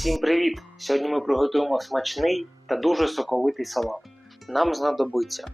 Всім привіт! Сьогодні ми приготуємо смачний та дуже соковитий салат. Нам знадобиться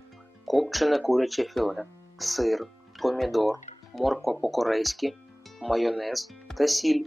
копчене куряче філе, сир, помідор, морква по-корейськи, майонез та сіль.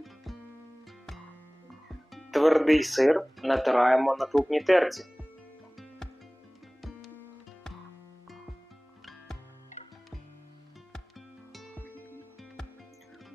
Твердий сир натираємо на крупній терці.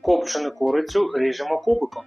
Копчену курицю ріжемо кубиком.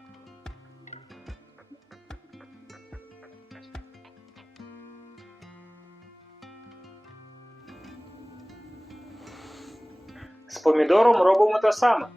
З помідором робимо те саме.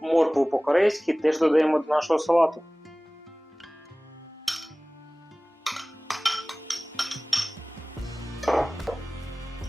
Моркву по-корейськи теж додаємо до нашого салату.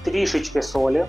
Трішечки солі.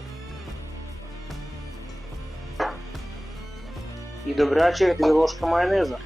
І добрячих 2 ложки майонезу.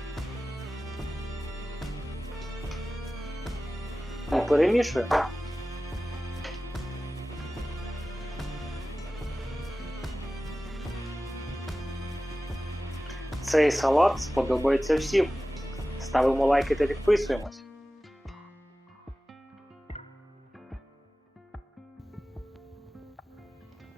І перемішуємо. Цей салат сподобається всім. Ставимо лайки та підписуємось.